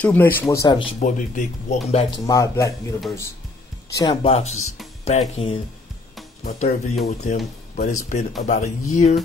Tube Nation, what's happening? It's your boy Big Big. Welcome back to my Black Universe. Champ Boxers back in my third video with them, but it's been about a year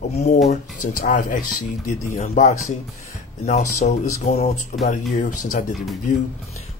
or more since I've actually did the unboxing, and also it's going on about a year since I did the review,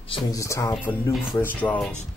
which means it's time for new fresh draws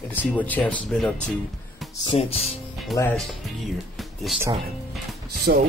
and to see what Champs has been up to since last year this time. So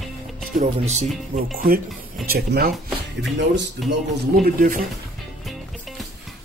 let's get over in the seat real quick and check them out. If you notice, the logo's a little bit different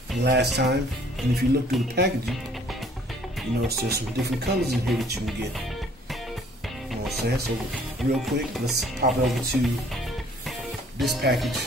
than last time. And if you look through the packaging, you notice there's some different colors in here that you can get. You know what I'm saying? So real quick, let's pop over to this package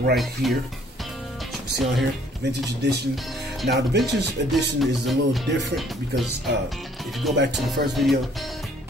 right here. You can see on here, vintage edition. Now the vintage edition is a little different because uh, if you go back to the first video,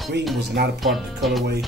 green was not a part of the colorway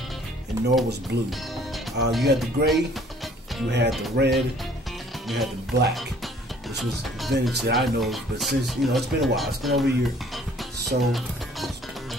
and nor was blue. Uh, you had the gray, you had the red, you had the black, which was vintage that I know. But since you know it's been a while, it's been over a year, so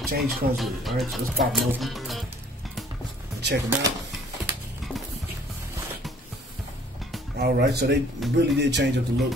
change comes with it. All right, so let's pop them open check them out. All right, so they really did change up the look.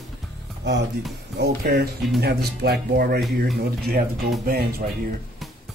Uh, the old pair, you didn't have this black bar right here, nor did you have the gold bands right here.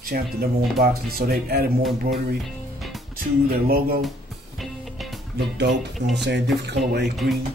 Champ, the number one box, so they added more embroidery to their logo look dope. You know what I'm saying? Different colorway, green.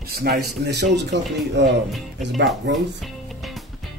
It's nice, and it shows the company um, is about growth.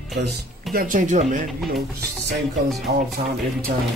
Cause you gotta change it up, man. You know, same colors all the time, every time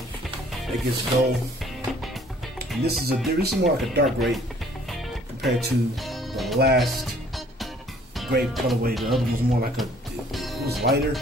it gets gold. And this is a this is more like a dark gray compared to the last gray colorway. The other one was more like a it was lighter,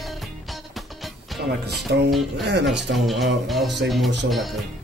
kind of like a stone. Eh, not a stone. I'll, I'll say more so like a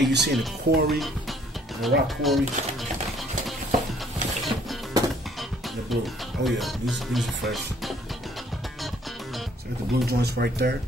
you see in the quarry, the rock quarry. The blue. Oh yeah, these these are fresh. So the blue joints right there.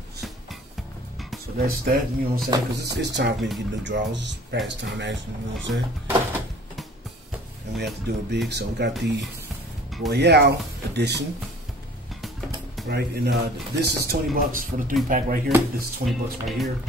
So that's that, you know what I'm saying? Because it's, it's time for me to get new draws. It's past time actually, you know what I'm saying? And we have to do it big. So we got the Royale edition. Right, and uh, this is 20 bucks for the three pack right here. This is 20 bucks right here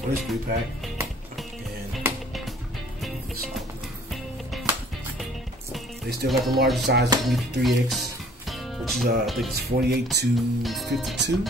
three pack. And they still got the larger size, the 3X, which is uh, I think it's 48 to 52.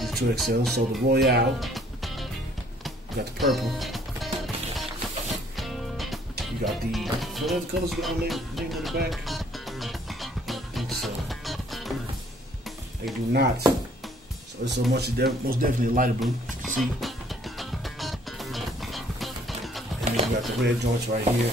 These two XL. So the Royale, you got the purple. You got the what colors got on there? On the back. I think so. They do not. So much most definitely lighter blue, you can see. And then you got the red joints right here.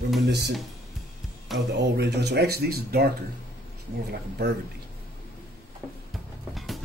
Reminiscent of the old red joints. So actually these are darker. It's more of like a burgundy.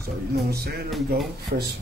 So you know what I'm saying? There we go. Fresh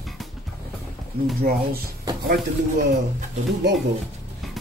new draws. I like the new uh the new logo.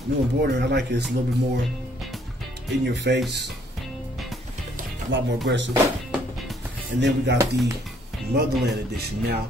New border. I like it. It's a little bit more in your face. A lot more aggressive. And then we got the Motherland edition. Now,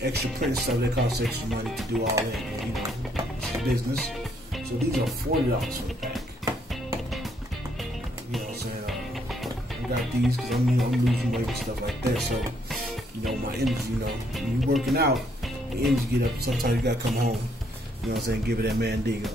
extra print stuff that costs extra money to do all that. And, you know, it's business. So these are forty dollars for the pack. You know what I'm saying? Uh, I got these because you know, I'm losing weight and stuff like that. So, you know, my energy. You know, when you're working out, the energy get up. Sometimes you gotta come home. You know what I'm saying? Give it that Mandingo.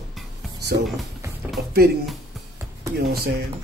So, a fitting. You know what I'm saying?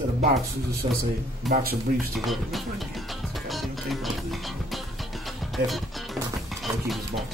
Set of boxers, or shall say, boxer briefs to wear. Goddamn tape on Heavy. I'll keep this box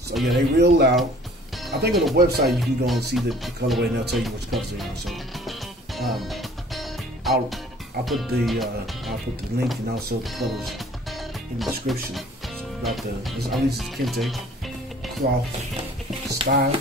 So yeah, they real loud. I think on the website you can go and see the, the colorway and they'll tell you which colors they are. So um, I'll I'll put the uh, I'll put the link and also the colors in the description. So got the at least it's Kente cloth style.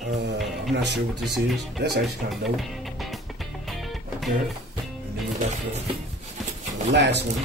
Uh, I'm not sure what this is. That's actually kind of dope. Right there. And then we got the, the last one.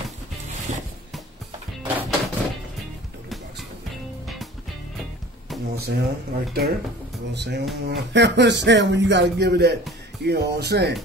You know what I'm saying? Right there. You know what I'm saying? You know what I'm saying? When you gotta give it that, you know what I'm saying?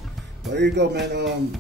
But there you go, man. Um,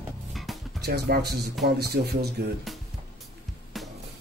chest boxes, the quality still feels good.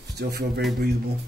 Still feel very breathable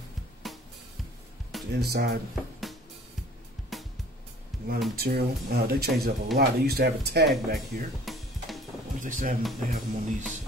inside. A lot of material. Uh, they changed up a lot. They used to have a tag back here. They still have, they have them on these.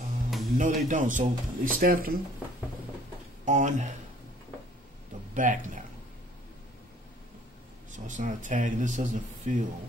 Um, no, they don't. So they stamped them on the back now. So it's not a tag. And this doesn't feel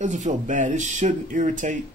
doesn't feel bad. It shouldn't irritate,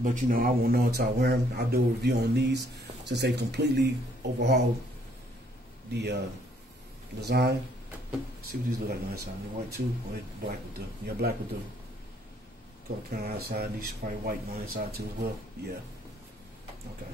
but you know I won't know until I wear them. I'll do a review on these since they completely overhauled the uh, design. See what these look like on the inside. They're white too, or they black with the yeah black with the color print on the outside. These should probably white on the inside too as well. Yeah. Okay.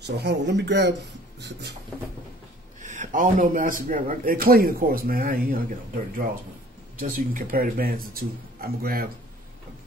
So hold on, let me grab. I don't know, man. I should grab. It clean, of course, man. I ain't you know get no dirty draws, but just so you can compare the bands the two, I'm gonna grab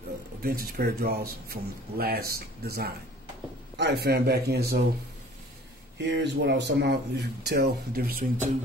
a, a vintage pair of draws from last design. All right, fam, back in. So here's what I was about. You can tell the difference between the two.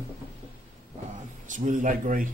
Uh, it's really light gray.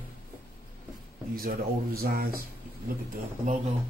These are the older designs. Look at the logo.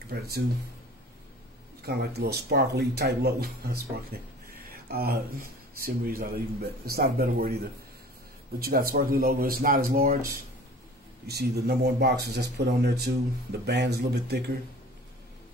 Compared to. It's kind of like the little sparkly type logo. sparkly. Uh, shimmery is not even better. It's not a better word either. But you got sparkly logo. It's not as large. You see the number one box is just put on there too. The band's a little bit thicker.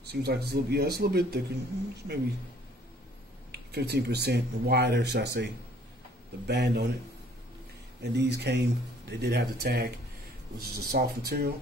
Seems like it's a little yeah, it's a little bit thicker. It's maybe 15% wider, should I say, the band on it. And these came, they did have the tag, which is a soft material.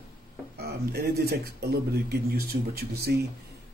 Um, and it did take a little bit of getting used to, but you can see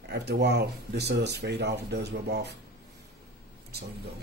after a while, this does fade off, it does rub off. So you go.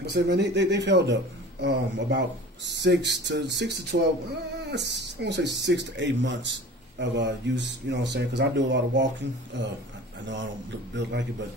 But say, man, they, they, have held up um, about six to six to twelve. Uh, I want to say six to eight months of uh, use. You know what I'm saying? Because I do a lot of walking. Uh, I, I, know I don't look built like it, but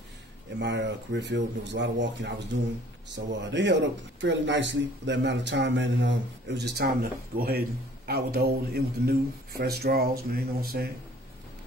in my uh, career field, there was a lot of walking I was doing. So uh, they held up fairly nicely for that amount of time, man. And um, it was just time to go ahead and out with the old, in with the new, fresh draws, man. You know what I'm saying?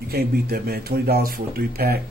You can't beat that, man. Twenty dollars for a three pack,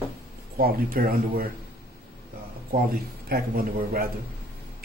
quality pair of underwear, uh, quality pack of underwear rather.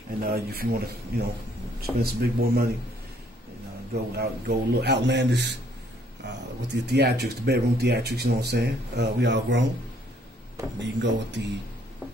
And uh, if you want to, you know, spend some big boy money, and, uh, go out, go a little outlandish uh, with the theatrics, the bedroom theatrics. You know what I'm saying? Uh, we all grown. you can go with the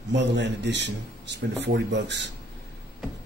Motherland edition. spending 40 bucks,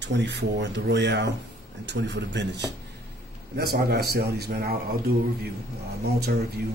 20 for the Royale, and 20 for the vintage. And that's all I gotta say on these, man. I'll, I'll do a review, long-term review.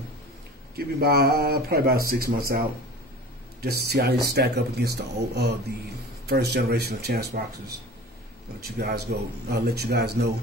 Give me about uh, probably about six months out, just to see how they stack up against the uh, the first generation of chance boxes. Let you guys go. I'll uh, let you guys know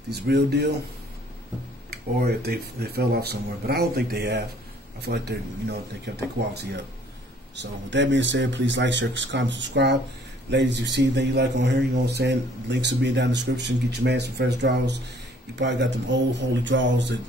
if these real deal or if they they fell off somewhere. But I don't think they have. I feel like they you know they kept their quality up. So with that being said, please like, share, comment, subscribe. Ladies, if you see anything you like on here, you know what I'm saying? Links will be down in the description. Get your man some fresh draws. You probably got them old holy draws that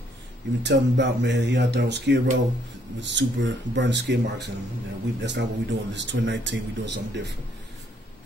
you been telling about, man. He out there on Skid Row with super burning skid marks in them. You know, we, that's not what we're doing. This is 2019. We're doing something different.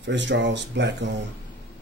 Fresh draws, black on,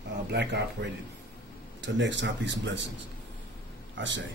uh, black operated. Till next time, peace and blessings. I say.